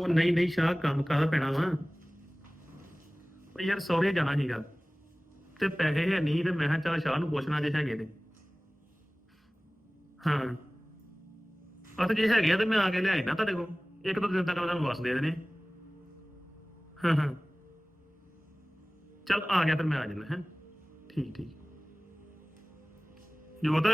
ਉਹ ਨਹੀਂ ਨਹੀਂ ਸ਼ਾਹ ਕੰਮ ਕਾਹਦਾ ਪੈਣਾ ਵਾ? ਉਹ ਯਾਰ ਸਹੁਰੇ ਜਾਣਾ ਸੀਗਾ ਤੇ ਪੈਸੇ ਹੈ ਨਹੀਂ ਤੇ ਮੈਂ ਕਿਹਾ ਚੱਲ ਸ਼ਾਹ ਨੂੰ ਪੁੱਛਣਾ ਜੇ ਹੈਗੇ ਤੇ। ਹਾਂ। ਆ ਤੇ ਜੇ ਹੈਗੇ ਆ ਤੇ ਮੈਂ ਆ ਕੇ ਲਿਆਈ ਨਾ ਤੁਹਾਡੇ ਕੋਲ। ਇੱਕ ਦੋ ਦਿਨ ਤੱਕ ਮੈਂ ਤੁਹਾਨੂੰ ਵਾਪਸ ਦੇ ਦੇਣੇ। ਹਾਂ ਹਾਂ। ਚੱਲ ਆ ਗਿਆ ਫਿਰ ਮੈਂ ਆ ਜਾਣਾ ਹੈ। ਠੀਕ ਠੀਕ। ਜੋਤ।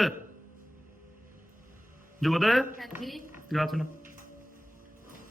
ਜੋਤ। ਹਾਂਜੀ। ਗੱਲ ਸੁਣ।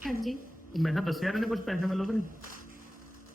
ਹਾਂਜੀ। ਮੈਂ ਕਿਹਾ ਦੱਸਿਆ ਇਹਨੇ ਕੁਝ ਪੈਸੇ ਵੱਲੋਂ ਕਿ ਨਹੀਂ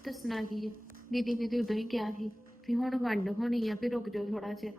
ਦੱਸਣਾ ਕੀ ਹੈ ਦੀਦੀ ਨੇ ਤੇ ਉਦੋਂ ਹੀ ਕਿਹਾ ਸੀ ਵੀ ਹੁਣ ਵੰਡ ਹੋਣੀ ਆ ਵੀ ਰੁਕ ਜਾਓ ਥੋੜਾ ਚਿਰ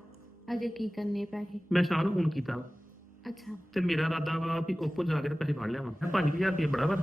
ਅਜੇ ਕੀ ਕਰਨੇ ਪੈਸੇ? ਮੈਂ ਸ਼ਾਹ ਨੂੰ ਫੋਨ ਕੀਤਾ। ਅੱਛਾ। ਤੇ ਮੇਰਾ ਇਰਾਦਾ ਵਾ ਵੀ ਉੱਪਰ ਜਾ ਕੇ ਤੇ ਪੈਸੇ ਫੜ ਲਿਆਵਾਂ। ਮੈਂ 5000 ਰੁਪਏ ਬੜਾ ਵਾ।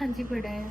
ਹਾਂਜੀ ਬੜਾ ਆ।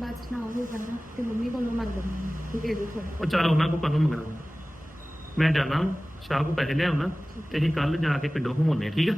ਬਸ ਨਾ ਹੋ ਜਾਣਾ ਤੇ ਮੰਮੀ ਕੋਲੋਂ ਮੰਗ ਲੈਣਾ ਕਿ ਦੇ ਦਿਓ ਥੋੜਾ ਉਹ ਚੱਲ ਉਹਨਾਂ ਕੋ ਕਦੋਂ ਮੰਗਣਾ ਵਾ। ਮੈਂ ਜਾਣਾ ਸ਼ਾਹ ਕੋ ਪੈਸੇ ਲਿਆਉਣਾ ਤੇ ਅਸੀਂ ਕੱਲ ਜਾ ਕੇ ਪਿੰਡੋਂ ਹੋਣੇ ਠੀਕ ਆ?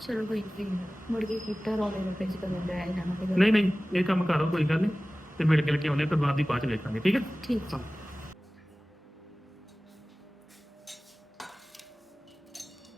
ਚਲੋ ਕੋਈ ਨਹੀਂ ਮੁੜ ਕੇ ਕੀਤਾ ਰੋਲੇ ਰੋਲੇ ਚ ਕਦੋਂ ਲੈ ਜਾਣਾ ਤੇ ਨਹੀਂ ਨਹੀਂ ਇਹ ਕੰਮ ਕਰੋ ਕੋਈ ਗੱਲ ਨਹੀਂ ਤੇ ਮਿਲ ਗਿਲ ਕੇ ਆਉਣੇ ਫਿਰ ਬਾਅਦ ਦੀ ਬਾਅਦ ਚ ਵੇਖਾਂਗੇ ਠੀਕ ਆ ਠੀਕ। ਹੈ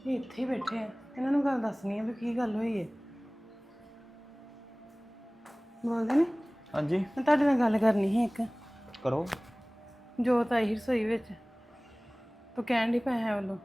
ਇਹ ਇੱਥੇ ਹੀ ਬੈਠੇ ਆ। ਇਹਨਾਂ ਨੂੰ ਗੱਲ ਦੱਸਣੀ ਆ ਵੀ ਕੀ ਗੱਲ ਹੋਈ ਹੈ ਬੋਲਦੇ ਨੇ? ਹਾਂਜੀ। ਮੈਂ ਤੁਹਾਡੇ ਨਾਲ ਗੱਲ ਕਰਨੀ ਸੀ ਇੱਕ। ਕਰੋ। ਜੋਤ ਆਈ ਸੀ ਰਸੋਈ ਵਿੱਚ। ਤੂੰ ਕਹਿਣ ਦੀ ਪੈਸੇ ਵੱਲੋਂ।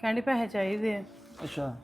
ਕਹਿਣ ਦੀ ਪੈਸੇ ਚਾਹੀਦੇ ਆ। ਅੱਛਾ।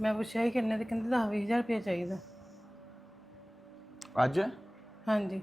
ਮੈਂ ਪੁੱਛਿਆ ਸੀ ਕਿੰਨੇ ਤੇ ਕਹਿੰਦੇ 10 ਹਜ਼ਾਰ ਰੁਪਏ ਚਾਹੀਦਾ। ਅੱਜ? ਹਾਂਜੀ।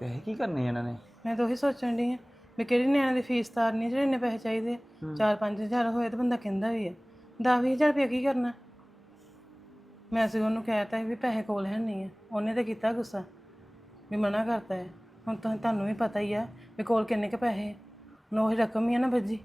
ਪੈਸੇ ਕੀ ਕਰਨੇ ਇਹਨਾਂ ਨੇ? ਮੈਂ ਤਾਂ ਉਹੀ ਸੋਚਣ ਦੀ ਆ ਵੀ ਕਿਹੜੀ ਨਿਆਣੇ ਦੀ ਫੀਸ ਤਾਰਨੀ ਜਿਹੜੇ ਇੰਨੇ ਪੈਸੇ ਚਾਹੀਦੇ 4-5000 ਹੋਏ ਤਾਂ ਬੰਦਾ ਕਹਿੰਦਾ ਵੀ ਆ। 10000 ਰੁਪਏ ਕੀ ਕਰਨਾ? ਮੈਂ ਸੀ ਉਹਨੂੰ ਕਹਿਤਾ ਵੀ ਪੈਸੇ ਕੋਲ ਹੈ ਨਹੀਂ ਆ। ਉਹਨੇ ਤਾਂ ਕੀਤਾ ਗੁੱਸਾ ਵੀ ਮਨਾ ਕਰਤਾ ਹੈ। ਹੁਣ ਤਾਂ ਤੁਹਾਨੂੰ ਵੀ ਪਤਾ ਹੀ ਆ ਵੀ ਕੋਲ ਕਿੰਨੇ ਕ ਪੈਸੇ ਆ। ਹੁਣ ਉਹੀ ਰਕਮ ਹੀ ਆ ਨਾ ਬੱਜੀ।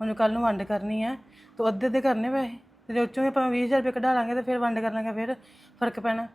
ਹੁਣ ਕੱਲ ਨੂੰ ਵੰਡ ਕਰਨੀ ਆ। ਤਾਂ ਅੱਧੇ ਦੇ ਕਰਨੇ ਪੈਸੇ। ਤੇ ਜੇ ਉੱਚੋਂ ਆਪਾਂ 20000 ਰੁਪਏ ਕਢਾ ਲਾਂਗੇ ਤੇ ਫਿਰ ਵੰਡ ਕਰ ਲਾਂਗੇ ਫਿਰ ਫ਼ਰਕ ਪੈਣਾ।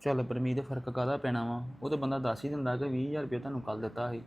ਚੱਲ ਪਰਮੀਤ ਫ਼ਰਕ ਕਾਦਾ ਪੈਣਾ ਵਾ? ਉਹ ਤਾਂ ਬੰਦਾ ਦੱਸ ਹੀ ਦਿੰਦਾ ਕਿ 20000 ਰੁਪਏ ਤੁਹਾਨੂੰ ਕੱਲ ਦਿੱਤਾ ਸੀ।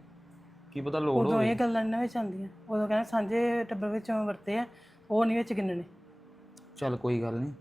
ਕੀ ਪਤਾ ਲੋੜ ਉਦੋਂ ਹੋਵੇ। ਇਹ ਗੱਲਾਂ ਇਹਨਾਂ ਵਿੱਚ ਆਉਂਦੀਆਂ। ਉਦੋਂ ਕਹਿੰਦੇ ਸਾਂਝੇ ਟੱਬਰ ਵਿੱਚੋਂ ਵਰਤੇ ਆ ਉਹ ਨਹੀਂ ਵਿੱਚ ਗਿਣਨੇ। ਚੱਲ ਕੋਈ ਗੱਲ ਨਹੀਂ।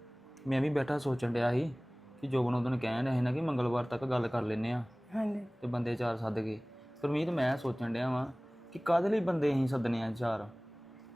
ਮੈਂ ਵੀ ਬੈਠਾ ਸੋਚਣ ਡਿਆ ਸੀ ਕਿ ਜੋਬਨ ਉਹਦੋਂ ਕਹਿਣ ਡਿਆ ਸੀ ਨਾ ਕਿ ਮੰਗਲਵਾਰ ਤੱਕ ਗੱਲ ਕਰ ਲੈਨੇ ਆ ਹਾਂਜੀ। ਤੇ ਬੰਦੇ ਚਾਰ ਸੱਦ ਕੇ ਪਰਮੀਤ ਮੈਂ ਸੋਚਣ ਡਿਆ ਵਾਂ ਕਿ ਕਾਹਦੇ ਲਈ ਬੰਦੇ ਅਸੀਂ ਸੱਦਨੇ ਆ ਚਾਰ?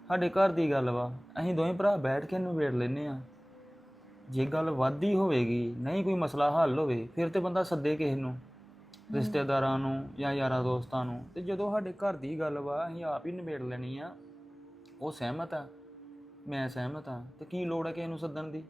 ਸਾਡੇ ਘਰ ਦੀ ਗੱਲ ਵਾ। ਅਸੀਂ ਦੋਵੇਂ ਭਰਾ ਬੈਠ ਕੇ ਨਿਬੇੜ ਲੈਨੇ ਆ ਜੇ ਗੱਲ ਵੱਧਦੀ ਹੋਵੇਗੀ, ਨਹੀਂ ਕੋਈ ਮਸਲਾ ਹੱਲ ਹੋਵੇ, ਫਿਰ ਤੇ ਬੰਦਾ ਸੱਦੇ ਕਿਸੇ ਨੂੰ, ਰਿਸ਼ਤੇਦਾਰਾਂ ਨੂੰ ਜਾਂ ਯਾਰਾਂ ਦੋਸਤਾਂ ਨੂੰ। ਤੇ ਜਦੋਂ ਸਾਡੇ ਘਰ ਦੀ ਗੱਲ ਵਾ, ਅਸੀਂ ਆਪ ਹੀ ਨਿਬੇੜ ਲੈਣੀ ਆ। ਉਹ ਸਹਿਮਤ ਆ। ਮੈਂ ਸਹਿਮਤ ਆ। ਤੇ ਕੀ ਲੋੜ ਹੈ ਕਿਸੇ ਨੂੰ ਸੱਦਣ ਦੀ?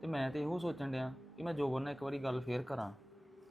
ਤੇ ਮੈਂ ਤੇ ਇਹੋ ਸੋਚਣ ਡਿਆ ਕਿ ਮੈਂ ਜੋਬਨ ਨਾਲ ਇੱਕ ਵਾਰੀ ਗੱਲ ਫੇਰ ਕਰਾਂ।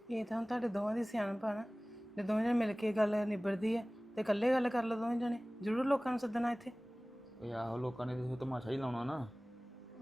ਇਹ ਤਾਂ ਹੁਣ ਤੁਹਾਡੇ ਦੋਵਾਂ ਦੀ ਸਿਆਣਪ ਆ ਨਾ। ਜੇ ਦੋਵੇਂ ਜਣੇ ਮਿਲ ਕੇ ਗੱਲ ਨਿਬੜਦੀ ਹੈ ਤੇ ਇਕੱਲੇ ਗੱਲ ਕਰ ਲਓ ਦੋਵੇਂ ਜਣੇ। ਜ਼ਰੂਰ ਲੋਕਾਂ ਨੂੰ ਸੱਦਣਾ ਇੱਥੇ। ਉਹ ਆਹੋ ਲੋਕਾਂ ਨੇ ਤੇ ਤਮਾਸ਼ਾ ਹੀ ਲਾਉਣਾ ਨਾ।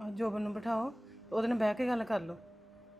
ਆਹ ਜੋਬਨ ਨੂੰ ਬਿਠਾਓ ਉਹਦੇ ਨਾਲ ਬਹਿ ਕੇ ਗੱਲ ਕਰ ਲਓ।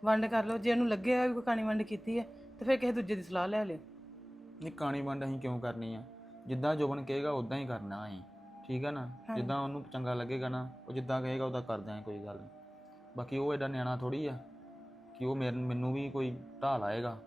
ਵੰਡ ਕਰ ਲਓ ਜੇ ਉਹਨੂੰ ਲੱਗਿਆ ਵੀ ਕੋਈ ਕਹਾਣੀ ਵੰਡ ਕੀਤੀ ਹੈ ਤੇ ਫਿਰ ਕਿਸੇ ਦੂਜੇ ਦੀ ਸਲਾਹ ਲੈ ਲਿਓ। ਨਹੀਂ ਕਾਣੀ ਵੰਡ ਅਸੀਂ ਕਿਉਂ ਕਰਨੀ ਆ? ਜਿੱਦਾਂ ਜੋਬਨ ਕਹੇਗਾ ਉਦਾਂ ਹੀ ਕਰਨਾ ਅਸੀਂ। ਠੀਕ ਆ ਨਾ? ਜਿੱਦਾਂ ਉਹਨੂੰ ਚੰਗਾ ਲੱਗੇਗਾ ਨਾ ਉਹ ਜਿੱਦਾਂ ਕਹੇਗਾ ਉਦਾਂ ਕਰ ਦਿਆਂਗੇ ਕੋਈ ਗੱਲ ਨਹੀਂ। ਬਾਕੀ ਉਹ ਐਡਾ ਨਿਆਣਾ ਥੋੜੀ ਆ ਕਿ ਉਹ ਮੇਰੇ ਮੈਨੂੰ ਵੀ ਕੋਈ ਢਾਹ ਲਾਏਗਾ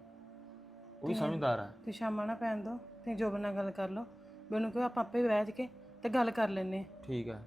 ਉਹ ਵੀ ਸਮਝਦਾਰ ਆ। ਤੇ ਸ਼ਾਮਾਂ ਨਾ ਪੈਣ ਦੋ ਤੇ ਜੋਬਨ ਨਾਲ ਗੱਲ ਕਰ ਲਓ। ਵੀ ਉਹਨੂੰ ਕਹੋ ਆਪਾਂ ਆਪੇ ਬੈਠ ਕੇ ਤੇ ਗੱਲ ਕਰ ਲੈਨੇ ਆ। ਠੀਕ ਆ।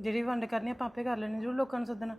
ਜਿਹੜੀ ਵੰਡ ਕਰਨੀ ਆਪਾਂ ਆਪੇ ਕਰ ਲੈਣੇ ਜ਼ਰੂਰ ਲੋਕਾਂ ਨੂੰ ਸੱਦਣਾ।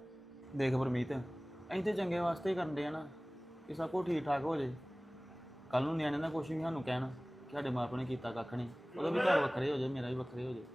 ਦੇਖ ਪਰਮੀਤ ਅਸੀਂ ਤੇ ਚੰਗੇ ਵਾਸਤੇ ਹੀ ਕਰਨ ਦੇ ਆ ਨਾ। ਕਿ ਸਭ ਕੁਝ ਠੀਕ ਠਾਕ ਹੋ ਜੇ। ਕੱਲ ਨੂੰ ਨਿਆਣੇ ਦਾ ਕੁਛ ਵੀ ਸਾਨੂੰ ਕਹਿਣ ਕਿ ਸਾਡੇ ਮਾਪੇ ਨੇ ਕੀਤਾ ਕੱਖ ਨਹੀਂ। ਉਹਦਾ ਵੀ ਘਰ ਵੱਖਰੇ ਹੋ ਜਾਏ ਮੇਰਾ ਵੀ ਵੱਖਰੇ ਹੋ ਜਾਏ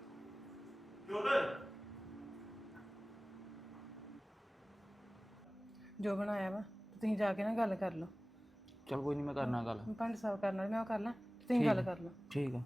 ਜੋਬਨ ਆਇਆ ਵਾ ਤੇ ਤੁਸੀਂ ਜਾ ਕੇ ਨਾ ਗੱਲ ਕਰ ਲਓ। ਚਲ ਕੋਈ ਨਹੀਂ ਮੈਂ ਕਰਨਾ ਗੱਲ। ਮੈਂ ਭਾਂਡੇ ਸਾਫ਼ ਕਰਨ ਵਾਲੀ ਮੈਂ ਉਹ ਕਰ ਲਾਂ ਤੇ ਤੁਸੀਂ ਗੱਲ ਕਰ ਲਓ। ਠੀਕ ਆ।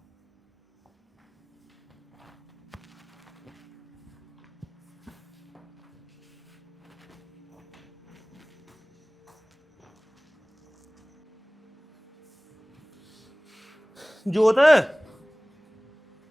ਜੋਤ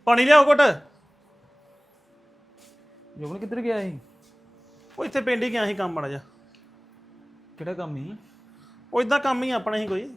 ਪਾਣੀ ਲਿਆਓ ਘਟ। ਜੋਬਨ ਕਿੱਧਰ ਗਿਆ ਸੀ? ਉਹ ਇੱਥੇ ਪਿੰਡ ਹੀ ਗਿਆ ਸੀ ਕੰਮ ਮਾੜਾ ਜਿਹਾ। ਕਿਹੜਾ ਕੰਮ ਸੀ? ਉਹ ਇਦਾਂ ਕੰਮ ਹੀ ਆਪਣਾ ਹੀ ਕੋਈ।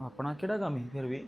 ਆਪਣਾ ਕਿਹੜਾ ਕੰਮ ਸੀ ਫਿਰ ਵੀ?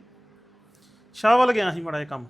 ਸ਼ਾਹ ਵੱਲ ਗਿਆ ਸੀ ਮਾੜਾ ਜਿਹਾ ਕੰਮ।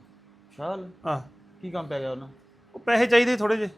ਸ਼ਾਲ ਆਹ ਕੀ ਕੰਮ ਪੈ ਗਿਆ ਉਹਨਾਂ? ਉਹ ਪੈਸੇ ਚਾਹੀਦੇ ਥੋੜੇ ਜਿਹੇ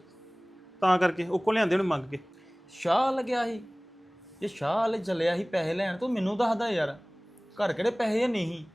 ਤਾਂ ਕਰਕੇ। ਉਹ ਕੋ ਲਿਆਂਦੇ ਉਹਨੇ ਮੰਗ ਕੇ। ਸ਼ਾਹ ਲੱਗਿਆ ਸੀ? ਜੇ ਸ਼ਾਹ ਵਾਲੇ ਚੱਲਿਆ ਸੀ ਪੈਸੇ ਲੈਣ ਤੂੰ ਮੈਨੂੰ ਦੱਸਦਾ ਯਾਰ। ਘਰ ਕਿਹੜੇ ਪੈਸੇ ਨਹੀਂ? ਸੀ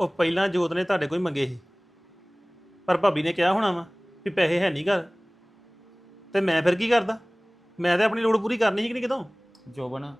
ਉਹ ਪਹਿਲਾਂ ਜੋਤ ਨੇ ਤੁਹਾਡੇ ਕੋਈ ਮੰਗੇ ਸੀ। ਪਰ ਭਾਬੀ ਨੇ ਕਿਹਾ ਹੋਣਾ ਵਾ ਵੀ ਪੈਸੇ ਹੈ ਨਹੀਂ ਘਰ। ਤੇ ਮੈਂ ਫਿਰ ਕੀ ਕਰਦਾ? ਮੈਂ ਤੇ ਆਪਣੀ ਲੋੜ ਪੂਰੀ ਕਰਨੀ ਸੀ ਕਿ ਨਹੀਂ ਕਿਤੋਂ? ਜੋਬਨ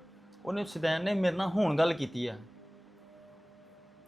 ਉਹਨੇ ਸਦੈਨ ਨੇ ਮੇਰੇ ਨਾਲ ਹੁਣ ਗੱਲ ਕੀਤੀ ਆ।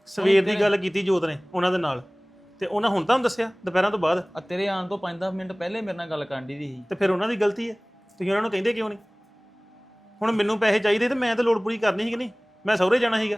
ਸਵੇਰ ਦੀ ਗੱਲ ਕੀਤੀ ਜੋਤ ਨੇ ਉਹਨਾਂ ਦੇ ਨਾਲ। ਤੇ ਉਹਨਾਂ ਹੁਣ ਤੁਹਾਨੂੰ ਦੱਸਿਆ ਦੁਪਹਿਰਾਂ ਤੋਂ ਬਾਅਦ? ਆ ਤੇਰੇ ਆਉਣ ਤੋਂ 5-10 ਮਿੰਟ ਪਹਿਲੇ ਮੇਰੇ ਨਾਲ ਗੱਲ ਕਰਨ ਦੀ ਸੀ। ਤੇ ਫਿਰ ਉਹਨਾਂ ਦੀ ਗਲਤੀ ਹੈ। ਤੁਸੀਂ ਉਹਨਾਂ ਨੂੰ ਕਹਿੰਦੇ ਕਿਉਂ ਨਹੀਂ? ਹੁਣ ਮੈਨੂੰ ਪੈਸੇ ਚਾਹੀਦੇ ਤੇ ਮੈਂ ਤਾਂ ਲੋੜ ਪੂਰੀ ਕਰਨੀ ਸੀ ਕਿ ਨਹੀਂ? ਮੈਂ ਸਹੁਰੇ ਜਾਣਾ ਸੀਗਾ।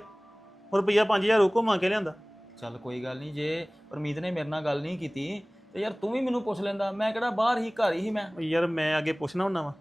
ਹੁਣ ਰੁਪਈਆ 5000 ਰੋਕੋ ਮੰਗ ਕੇ ਲਿਆਂਦਾ। ਚੱਲ ਕੋਈ ਗੱਲ ਨਹੀਂ ਜੇ ਪਰਮੀਤ ਨੇ ਮੇਰੇ ਨਾਲ ਗੱਲ ਨਹੀਂ ਕੀਤੀ ਤੇ ਯਾਰ ਤੂੰ ਵੀ ਮੈਨੂੰ ਪੁੱਛ ਲੈਂਦਾ ਮੈਂ ਕਿਹੜਾ ਬਾਹਰ ਹੀ ਘਰ ਹੀ ਮੈਂ। ਉਹ ਯਾਰ ਮੈਂ ਅੱਗੇ ਪੁੱਛਣਾ ਹੁੰਦਾ ਵਾ।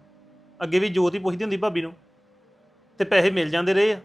ਅੱਗੇ ਵੀ ਜੋਤ ਹੀ ਪੁੱਛਦੀ ਹੁੰਦੀ ਭਾਬੀ ਨੂੰ ਤੇ ਪੈਸੇ ਮਿਲ ਜਾਂਦੇ ਰਹੇ ਆ।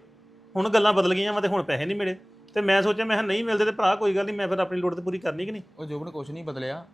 ਹੁਣ ਗੱਲਾਂ ਬਦਲ ਗਈਆਂ ਵਾ ਤੇ ਹੁਣ ਪੈਸੇ ਨਹੀਂ ਮਿਲੇ। ਤੇ ਮੈਂ ਸੋਚਿਆ ਮੈਂ ਕਿਹਾ ਨਹੀਂ ਮਿਲਦੇ ਤੇ ਭਰਾ ਕੋਈ ਗੱਲ ਨਹੀਂ ਮੈਂ ਫਿਰ ਆਪਣੀ ਲੋੜ ਤੇ ਪੂਰੀ ਕਰਨੀ ਕਿ ਨਹੀਂ? ਉਹ ਜੋਬਨ ਕੁਛ ਨਹੀਂ ਬਦਲਿਆ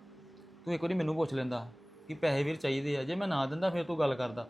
ਤੂੰ ਇੱਕ ਵਾਰੀ ਮੈਨੂੰ ਪੁੱਛ ਲੈਂਦਾ ਕਿ ਪੈਸੇ ਵੀਰ ਚਾਹੀਦੇ ਆ ਜੇ ਮੈਂ ਨਾ ਦਿੰਦਾ ਫਿਰ ਤੂੰ ਗੱਲ ਕਰਦਾ।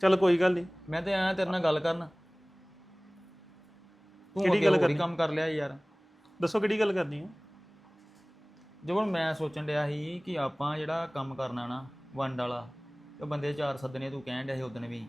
ਚੱਲ ਕੋਈ ਗੱਲ ਨਹੀਂ। ਮੈਂ ਤੇ ਆਇਆ ਤੇਰੇ ਨਾਲ ਗੱਲ ਕਰਨ। ਤੂੰ ਕਿਹੜੀ ਗੱਲ ਕਰਨੀ? ਕੰਮ ਕਰ ਲਿਆ ਯਾਰ। ਦੱਸੋ ਕਿਹੜੀ ਗੱਲ ਕਰਨੀ ਹੈ ਜਬਨ ਮੈਂ ਸੋਚਣ ਡਿਆ ਸੀ ਕਿ ਆਪਾਂ ਜਿਹੜਾ ਕੰਮ ਕਰਨਾ ਨਾ ਵੰਡ ਵਾਲਾ ਤੇ ਬੰਦੇ ਚਾਰ ਸੱਦਣੇ ਤੂੰ ਕਹਿਣ ਡਿਆ ਸੀ ਉਦਣ ਵੀ।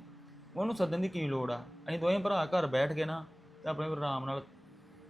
ਉਹਨੂੰ ਸੱਦਣ ਦੀ ਕੀ ਲੋੜ ਆ? ਅਸੀਂ ਦੋਵੇਂ ਭਰਾ ਘਰ ਬੈਠ ਕੇ ਨਾ ਤੇ ਆਪਣੇ ਆਰਾਮ ਨਾਲ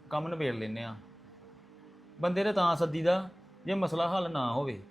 ਕੰਮ ਨਿਬੇੜ ਲੈਨੇ ਆ। ਬੰਦੇ ਦੇ ਤਾਂ ਸੱਦੀਦਾ ਜੇ ਮਸਲਾ ਹੱਲ ਨਾ ਹੋਵੇ।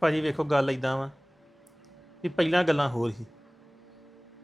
ਭਾਜੀ ਵੇਖੋ ਗੱਲ ਇਦਾਂ ਵਾ ਵੀ ਪਹਿਲਾਂ ਗੱਲਾਂ ਹੋਰ ਸੀ।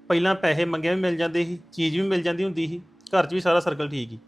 ਪਹਿਲਾਂ ਪੈਸੇ ਮੰਗਿਆ ਵੀ ਮਿਲ ਜਾਂਦੇ ਸੀ ਚੀਜ਼ ਵੀ ਮਿਲ ਜਾਂਦੀ ਹੁੰਦੀ ਸੀ। ਘਰ 'ਚ ਵੀ ਸਾਰਾ ਸਰਕਲ ਠੀਕ ਸੀ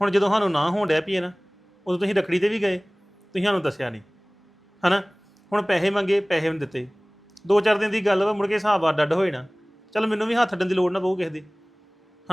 ਹੁਣ ਜਦੋਂ ਸਾਨੂੰ ਨਾ ਹੋਣ ਡਿਆ ਪਈ ਨਾ, ਉਦੋਂ ਤੁਸੀਂ ਰੱਖੜੀ ਤੇ ਵੀ ਗਏ, ਤੁਸੀਂ ਸਾਨੂੰ ਦੱਸਿਆ ਨਹੀਂ। ਹਨਾ? ਹੁਣ ਪੈਸੇ ਮੰਗੇ, ਪੈਸੇ ਵੀ ਨਹੀਂ ਦਿੱਤੇ। ਦੋ ਚਾਰ ਦਿਨ ਦੀ ਗੱਲ ਵਾ, ਮੁੜ ਕੇ ਹਿਸਾਬ ਅੱਡ ਅੱਡ ਹੋਏ ਨਾ। ਚਲ ਮੈਨੂੰ ਵੀ ਹੱਥ ਅੱਡਣ ਦੀ ਲੋੜ ਨਾ ਪਊ ਕਿਸੇ ਦੀ।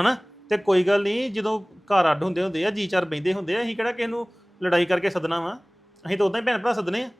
ਹਨਾ? ਤੇ ਕੋਈ ਗੱਲ ਨਹੀਂ, ਜਦੋਂ ਘਰ ਅੱਡ ਹੁੰਦੇ ਹੁੰਦੇ ਆ, ਜੀ ਚਾਰ ਬੈਂਦੇ ਹੁੰਦੇ ਆ, ਅਸੀਂ ਕਿਹੜਾ ਕਿਸੇ ਨੂੰ ਲੜਾਈ ਕਰਕੇ ਸੱਦਣਾ ਵਾ? ਅਸੀਂ ਤਾਂ ਉਦਾਂ ਹੀ ਭੈਣ ਭਰਾ ਸੱਦਣੇ ਆ।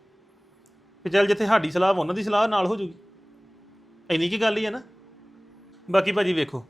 ਕਿ ਚੱਲ ਜਿੱਥੇ ਸਾਡੀ ਸਲਾਹ ਉਹਨਾਂ ਦੀ ਸਲਾਹ ਨਾਲ ਹੋ ਜੂਗੀ। ਇੰਨੀ ਕੀ ਗੱਲ ਹੀ ਹੈ ਨਾ। ਬਾਕੀ ਭਾਜੀ ਵੇਖੋ।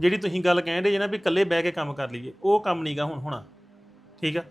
ਜਿਹੜੀ ਤੁਸੀਂ ਗੱਲ ਕਹਿੰਦੇ ਜੇ ਨਾ ਵੀ ਇਕੱਲੇ ਬਹਿ ਕੇ ਕੰਮ ਕਰ ਲਈਏ, ਉਹ ਕੰਮ ਨਹੀਂਗਾ ਹੁਣ ਹੋਣਾ। ਠੀਕ ਆ?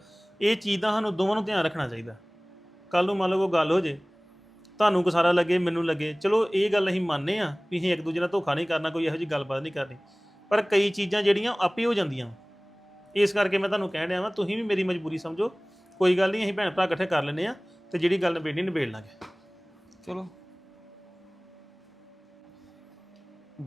ਇਹ ਚੀਜ਼ ਦਾ ਸਾਨੂੰ ਦੋਵਾਂ ਨੂੰ ਧਿਆਨ ਰੱਖਣਾ ਚਾਹੀਦਾ। ਕੱਲ ਨੂੰ ਮੰਨ ਲਓ ਕੋਈ ਗੱਲ ਹੋ ਜੇ, ਤੁਹਾਨੂੰ ਕੋ ਲੱਗੇ, ਮੈਨੂੰ ਲੱਗੇ, ਚਲੋ ਇਹ ਗੱਲ ਅਸੀਂ ਮੰਨਦੇ ਆ ਵੀ ਅਸੀਂ ਇੱਕ ਦੂਜੇ ਨਾਲ ਧੋਖਾ ਨਹੀਂ ਕਰਨਾ, ਕੋਈ ਇਹੋ ਜਿਹੀ ਗੱਲਬਾਤ ਨਹੀਂ ਕਰਨੀ। ਪਰ ਕਈ ਚੀਜ਼ਾਂ ਜਿਹੜੀਆਂ ਆਪੇ ਹੋ ਜਾਂਦੀਆਂ। ਇਸ ਕਰਕੇ ਮੈਂ ਤੁਹਾਨੂੰ ਕਹਿਣ ਡਿਆ ਵਾਂ, ਤੁਸੀਂ ਵੀ ਮੇਰੀ ਮਜਬੂਰੀ ਸਮਝੋ। ਕੋਈ ਗੱਲ ਨਹੀਂ ਅਸੀਂ ਭੈਣ ਭਰਾ ਇਕੱਠੇ ਕਰ ਲੈਂਦੇ ਆ ਤੇ ਜਿਹੜੀ ਗੱਲ ਨਿਬੇੜਨੀ ਨਿਬੇੜ ਲਾਂਗੇ। ਚਲੋ।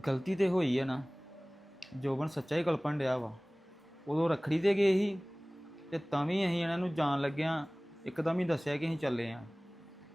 ਗਲਤੀ ਤੇ ਹੋਈ ਹੈ ਨਾ। ਜੋਬਨ ਸੱਚਾ ਹੀ ਕਲਪਣ ਡਿਆ ਵਾ। ਉਦੋਂ ਰਖੜੀ ਤੇ ਗਏ ਸੀ ਤੇ ਤਾਂ ਵੀ ਅਸੀਂ ਇਹਨਾਂ ਨੂੰ ਜਾਣ ਲੱਗਿਆ ਇੱਕਦਮ ਹੀ ਦੱਸਿਆ ਕਿ ਅਸੀਂ ਚੱਲੇ ਆ।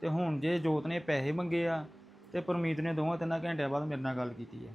ਤੇ ਹੁਣ ਜੇ ਜੋਤ ਨੇ ਪੈਸੇ ਮੰਗੇ ਆ ਤੇ ਪਰਮੀਤ ਨੇ ਦੋਵਾਂ ਤਿੰਨਾਂ ਘੰਟਿਆਂ ਬਾਅਦ ਮੇਰੇ ਨਾਲ ਗੱਲ ਕੀਤੀ ਹੈ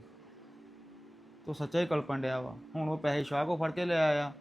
ਤੋ ਸੱਚਾ ਹੀ ਕਲਪਣ ਡਿਆ ਵਾ। ਹੁਣ ਉਹ ਪੈਸੇ ਸ਼ਾਹ ਕੋ ਫੜ ਕੇ ਲੈ ਆਇਆ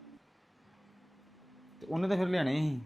ਤੇ ਉਹਨੇ ਤਾਂ ਫਿਰ ਲਿਆਣੇ ਸੀ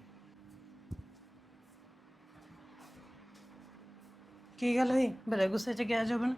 ਕੀ ਗੱਲ ਹੋਈ? ਬੜੇ ਗੁੱਸੇ 'ਚ ਗਿਆ ਜੋਬਨ?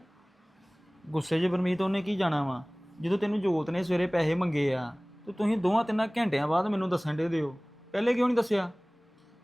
ਗੁੱਸੇ 'ਚ ਪਰਮੀਤ ਉਹਨੇ ਕੀ ਜਾਣਾ ਵਾ? ਜਦੋਂ ਤੈਨੂੰ ਜੋਤ ਨੇ ਸਵੇਰੇ ਪੈਸੇ ਮੰਗੇ ਆ ਤੇ ਤੁਸੀਂ ਦੋਵਾਂ ਤਿੰਨਾਂ ਘੰਟਿਆਂ ਬਾਅਦ ਮੈਨੂੰ ਦੱਸਣ ਦੇ ਦਿਓ। ਪਹਿਲੇ ਕਿਉਂ ਨਹੀਂ ਦੱਸਿਆ?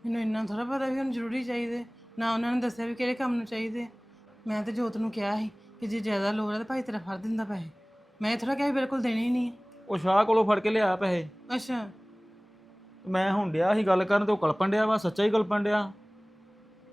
ਮੈਨੂੰ ਇੰਨਾ ਥੋੜਾ ਪਤਾ ਵੀ ਹੁਣ ਜ਼ਰੂਰੀ ਚਾਹੀਦੇ ਨਾ ਉਹਨਾਂ ਨੇ ਦੱਸਿਆ ਵੀ ਕਿਹੜੇ ਕੰਮ ਨੂੰ ਚਾਹੀਦੇ। ਮੈਂ ਤੇ ਜੋਤ ਨੂੰ ਕਿਹਾ ਸੀ ਕਿ ਜੇ ਜ਼ਿਆਦਾ ਲੋੜ ਹੈ ਤਾਂ ਭਾਈ ਤੇਰਾ ਫੜ ਦਿੰਦਾ ਪੈਸੇ। ਮੈਂ ਥੋੜਾ ਕਿਹਾ ਵੀ ਬਿਲਕੁਲ ਦੇਣੇ ਹੀ ਨਹੀਂ ਹੈ। ਉਹ ਸ਼ਾਹ ਕੋਲੋਂ ਫੜ ਕੇ ਲਿਆ ਪੈਸੇ। ਅੱਛਾ। ਮੈਂ ਹੁਣ ਡਿਆ ਸੀ ਗੱਲ ਕਰਨ ਤੇ ਉਹ ਕਲਪਣ ਡਿਆ ਵਾ ਸੱਚਾ ਹੀ ਕਲਪਣ ਡਿਆ।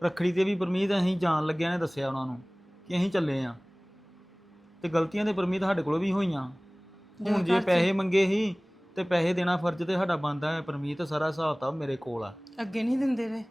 ਰੱਖੜੀ ਤੇ ਵੀ ਪਰਮੀਤ ਅਸੀਂ ਜਾਣ ਲੱਗਿਆ ਨੇ ਦੱਸਿਆ ਉਹਨਾਂ ਨੂੰ ਕਿ ਅਸੀਂ ਚੱਲੇ ਆ। ਤੇ ਗਲਤੀਆਂ ਤੇ ਪਰਮੀਤ ਸਾਡੇ ਕੋਲੋਂ ਵੀ ਹੋਈਆਂ। ਹੁਣ ਜੇ ਪੈਸੇ ਮੰਗੇ ਸੀ ਤੇ ਪੈਸੇ ਦੇਣਾ ਫਰਜ਼ ਤੇ ਸਾਡਾ ਬਣਦਾ ਹੈ। ਪਰਮੀਤ ਸਾਰਾ ਹਿਸਾਬ ਤਾਂ ਮੇਰੇ ਕੋਲ ਆ। ਅੱਗੇ ਨਹੀਂ ਦਿੰਦੇ ਰਹੇ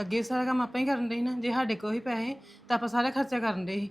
ਅੱਗੇ ਸਾਰਾ ਕੰਮ ਆਪਾਂ ਹੀ ਕਰਨ ਦੇ ਨਾ। ਜੇ ਸਾਡੇ ਕੋਲ ਹੀ ਪੈਸੇ ਤਾਂ ਆਪਾਂ ਸਾਰਾ ਖਰਚਾ ਕਰਨ ਦੇ ਸੀ।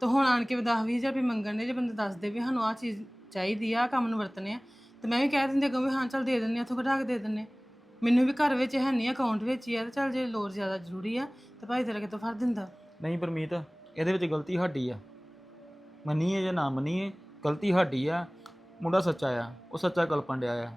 ਤਾਂ ਹੁਣ ਆਣ ਕੇ 10 20000 ਰੁਪਏ ਮੰਗਣ ਦੇ ਜੇ ਬੰਦੇ ਦੱਸਦੇ ਵੀ ਸਾਨੂੰ ਆਹ ਚੀਜ਼ ਚਾਹੀਦੀ ਆ ਆਹ ਕੰਮ ਨੂੰ ਵਰਤਨੇ ਆ। ਤੇ ਮੈਂ ਵੀ ਕਹਿ ਦਿੰਦੇ ਅੱਗੋਂ ਵੀ ਹਾਂ ਚੱਲ ਦੇ ਦਿੰਨੇ ਆ ਉੱਥੋਂ ਘਟਾ ਕੇ ਦੇ ਦਿੰਨੇ ਮੈਨੂੰ ਵੀ ਘਰ ਵਿੱਚ ਹੈ ਨਹੀਂ ਅਕਾਊਂਟ ਵਿੱਚ ਹੀ ਆ ਤੇ ਚੱਲ ਜੇ ਲੋੜ ਜ਼ਿਆਦਾ ਜ਼ਰੂਰੀ ਆ ਤਾਂ ਭਾਈ ਤੇਰਾ ਕਿਤੋਂ ਫੜ ਦਿੰਦਾ? ਨਹੀਂ ਪਰਮੀਤ ਇਹਦੇ ਵਿੱਚ ਗਲਤੀ ਸਾਡੀ ਆ। ਮੰਨੀਏ ਜਾਂ ਨਾ ਮੰਨੀਏ, ਗਲਤੀ ਸਾਡੀ ਆ, ਮੁੰਡਾ ਸੱਚਾ ਆ, ਉਹ ਸੱਚਾ ਕਲਪਣ ਡਿਆ ਆ।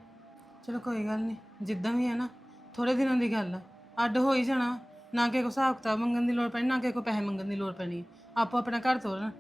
ਚਲੋ ਕੋਈ ਗੱਲ ਨਹੀਂ ਜਿੱਦਾਂ ਵੀ ਹੈ ਨਾ ਥੋੜੇ ਦਿਨਾਂ ਦੀ ਗੱਲ ਆ। ਅੱਡ ਹੋ ਹੀ ਜਾਣਾ ਨਾ ਕਿ ਕੋਈ ਹਿਸਾਬ ਕਿਤਾਬ ਮੰਗਣ ਦੀ ਲੋੜ ਪੈਣੀ, ਨਾ ਕਿ ਕੋ ਪੈਸੇ ਮੰਗਣ ਦੀ ਲੋੜ ਪੈਣੀ ਆਪੋ ਆਪਣਾ ਘਰ ਤੋਰਨ।